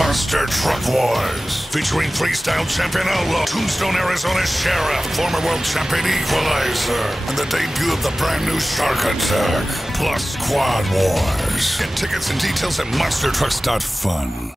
Monster Truck Wars. Featuring freestyle champion Outlaw, Tombstone, Arizona Sheriff, former world champion Equalizer, and the debut of the brand new Shark Attack. Plus Quad Wars. Get tickets and details at monstertrucks.fun.